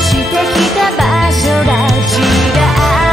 してきた場所が違う。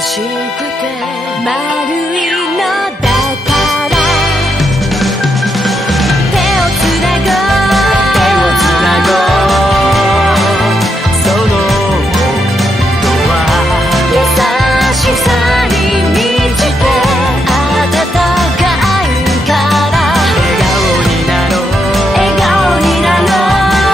しくて。丸い